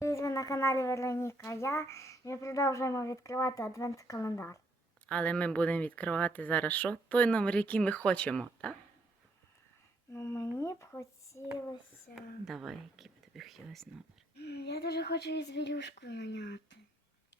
Привіт, ви на каналі Вероніка. Я ми продовжуємо відкривати адвент календар. Але ми будемо відкривати зараз що? Той номер, який ми хочемо, так? Ну мені б хотілося. Давай, який б тобі хотілося номер. Я дуже хочу із вілюшкою наняти.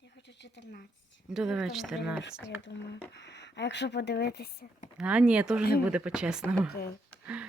Я хочу 14. Ну, давай 14. Я думаю. А якщо подивитися? А, ні, теж не буде по-чесному. Окей.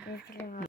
Відкриваю.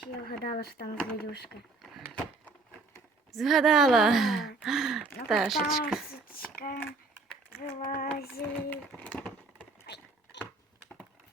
Чи я вгадала, що там звірюшка. Згадала. Ну, Пташечка. Пташечка вилазить.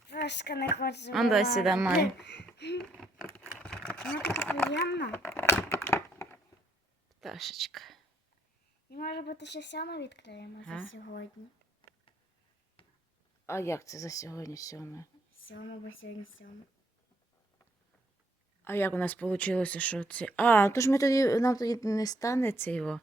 Пташка не хоче А, дай сюди, вилазити. мам. Вона така приємна. Пташечка. І може бути, що сьоме відкриємо Ага. за сьогодні. А як це за сьогодні сьоме? Сьоме, бо сьогодні сьоме. А як у нас вийшло, що це. А, то ж ми тоді нам тоді не стане це його.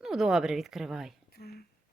Ну, добре, відкривай. Так.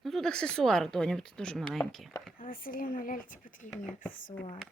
Ну тут аксесуар, доню, бо ти дуже маленький. Але рівно ляльці потрібні аксесуари.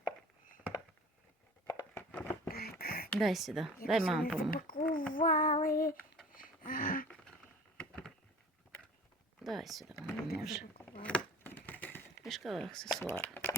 Дай сюди, дай Якщо маму помогу. запакували. А, Дай сюди, мама так може. запакували. Аксесуар. А,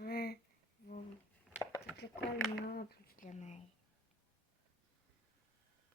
Але во, прикольний обруч для неї.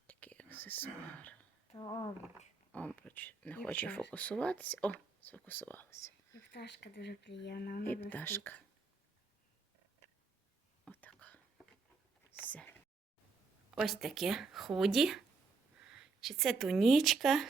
Такий аксесуар. То обруч. Обруч. Не І хоче пташка. фокусуватися. О, сфокусувалася. І пташка дуже приємна. Вона І блистить. пташка. Отака. Все. Ось таке худі. Чи це тунічка?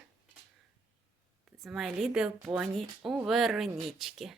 My Little Pony у Веронічки.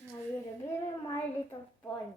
Мої любимі My Little Pony.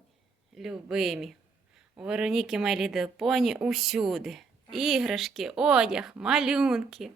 Любимі. У Вероніки My Little Pony усюди. Іграшки, одяг, малюнки.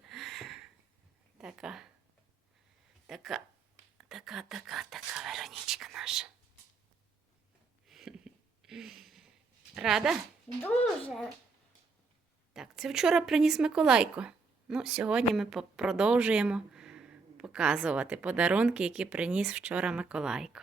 Така. Така, така, така, така Веронічка наша. Рада? Дуже. Так, це вчора приніс Миколайко. Ну, сьогодні ми продовжуємо показувати подарунки, які приніс вчора Миколайко.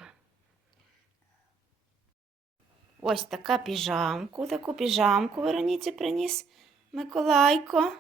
Ось така піжамку, таку піжамку Вероніці приніс Миколайко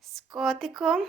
з котиком.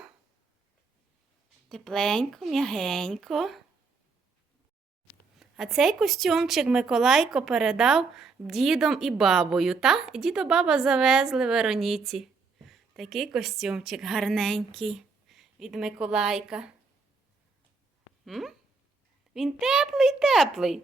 Тепленько, м'ягенько. А цей костюмчик Миколайко передав дідом і бабою, та? Дідо баба завезли Вероніці. Такий костюмчик гарненький від Миколайка. М? Він теплий, теплий.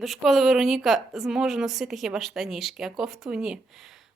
До школи Вероніка зможе носити хіба штанішки, а кофту ні.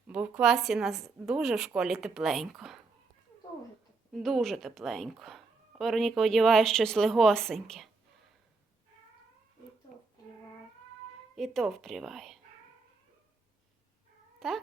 Бо в класі нас дуже в школі тепленько. Дуже. Дуже тепленько. Вероніка одягає щось легосеньке. І то впливає. І то впріває. Так?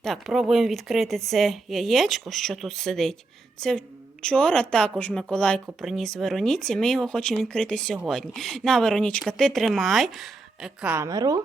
Так, пробуємо відкрити це яєчко, що тут сидить. Це вчора також Миколайко приніс Вероніці. Ми його хочемо відкрити сьогодні. На, Веронічка, ти тримай е, камеру,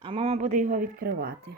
а мама буде його відкривати.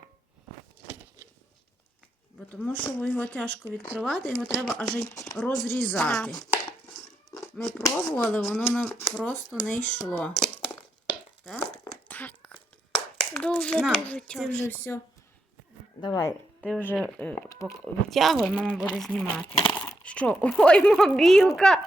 Бо тому що його тяжко відкривати, його треба аж розрізати. Ми пробували, воно нам просто не йшло. Так? Так. Дуже На, дуже ти вже все. Давай, ти вже е, витягуй, мама буде знімати. Що? Ой, мобілка!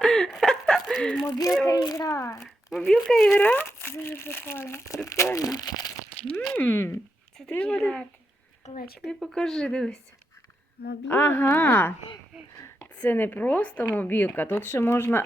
Мобілка ігра. Мобілка ігра? Дуже прикольно. Прикольно. Це Ти такі мене- грати. Колечко. Ти покажи, дивись. Мобілка. Ага. Це не просто мобілка, тут ще можна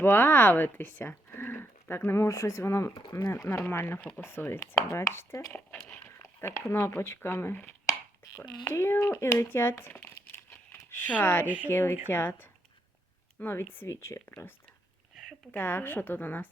бавитися. Так, не можу щось воно не нормально фокусується. Бачите? Так, кнопочками. Тако і летять шарики летять. Ну, відсвічує просто. Так, що тут у нас?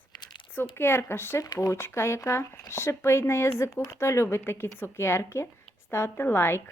Цукерка, шипучка, яка шипить на язику. Хто любить такі цукерки? Ставте лайк.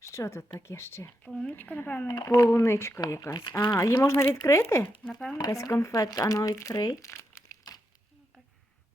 Що тут таке ще? Полуничка, напевно, яка. Полуничка якась. А, її можна відкрити? Напевно, Якась конфетка. А ну відкрий.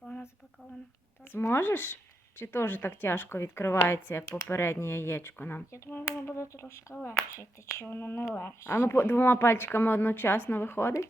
Вона запакована. Зможеш? Чи теж так тяжко відкривається, як попереднє яєчко нам? Я думаю, воно буде трошки легше йти, чи воно не легше. А ну двома пальчиками одночасно виходить?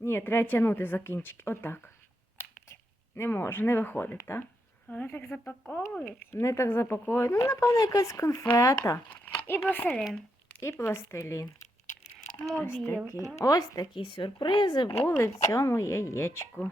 Ні, треба тягнути за кінчики. Отак. Не може, не виходить, так? Вони так запаковують. Не так запакують. Ну, напевно, якась конфета І пластилин. і пластилін. Ось такі, ось такі сюрпризи були в цьому яєчку.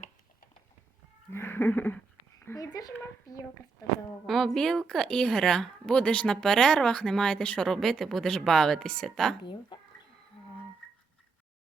Мобілка сподобалась. Мобілка і гра. Будеш на перервах, не маєте що робити, будеш бавитися, так? Мобілка.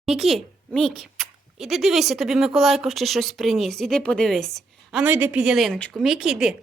Мікі, Мікі, іди дивися, тобі Миколайко ще щось приніс. Іди подивись. Ану, йди під ялиночку. Мікі, йди.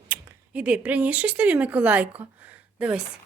Іди, приніс щось тобі, Миколайко. Дивись.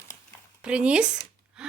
Приніс? А,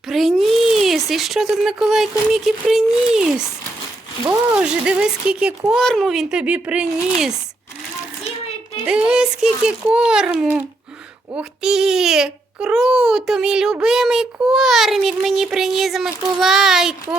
Приніс. І що тут Миколайко Мікі приніс? Боже, дивись, скільки корму він тобі приніс. Дивись, скільки корму. Ух ти! Круто, мій любимий кормік мені приніс Миколайко.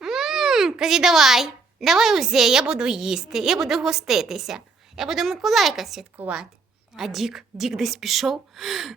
Мм, казі, давай, давай усе, я буду їсти, я буду гоститися. Я буду Миколайка святкувати. А Дік, Дік десь пішов,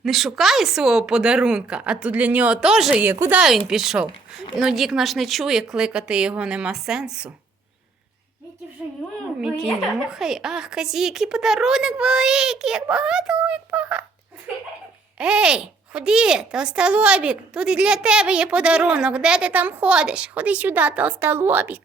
не шукає свого подарунка, а тут для нього теж є. Куди він пішов? Ну, Дік наш не чує, кликати його нема сенсу. Мікі вже нюхає. Мікі нюхай. Ах, казі, який подарунок великий, як багато, як багато. Ей, ходи, толстолобік, тут і для тебе є подарунок. Де ти там ходиш? Ходи сюди, толстолобік.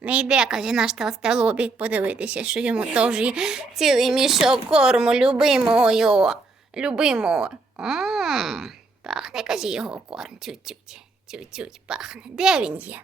Не йде, каже наш толстолобік, подивитися, що йому теж є цілий мішок корму любимого його. Любимого. Мм, пахне, каже, його корм. Тють-тють, тють-тють, пахне. Де він є?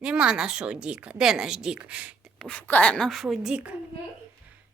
Нема нашого Діка. Де наш Дік? Пошукаємо нашого Діка.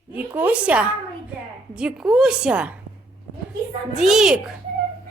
Дікуся, Дікуся, Дік,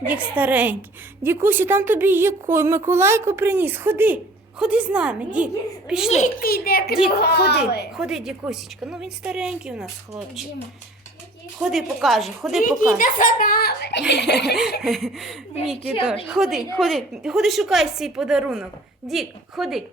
Дік старенький. Дікуся, там тобі є кой. Миколайко приніс. Ходи, ходи з нами, Дік. Пішли. Дік, ходи, ходи, Дікусічка. Ну він старенький у нас хлопчик. Ходи, покаже, ходи, нами. Мікі. Ходи, ходи, ходи, шукай свій подарунок. Дік, ходи.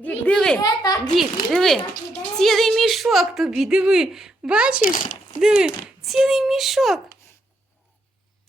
Дік, диви. Дік, диви. Цілий мішок тобі, диви. Бачиш? Диви, цілий мішок.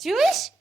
Чуєш?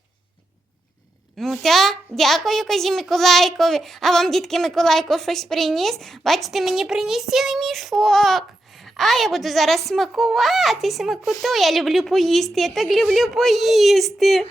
Ну та, дякую казі Миколайкові. А вам, дітки, Миколайко щось приніс? Бачите, мені приніс цілий мішок. А я буду зараз смакувати, смакоту. Я люблю поїсти, я так люблю поїсти.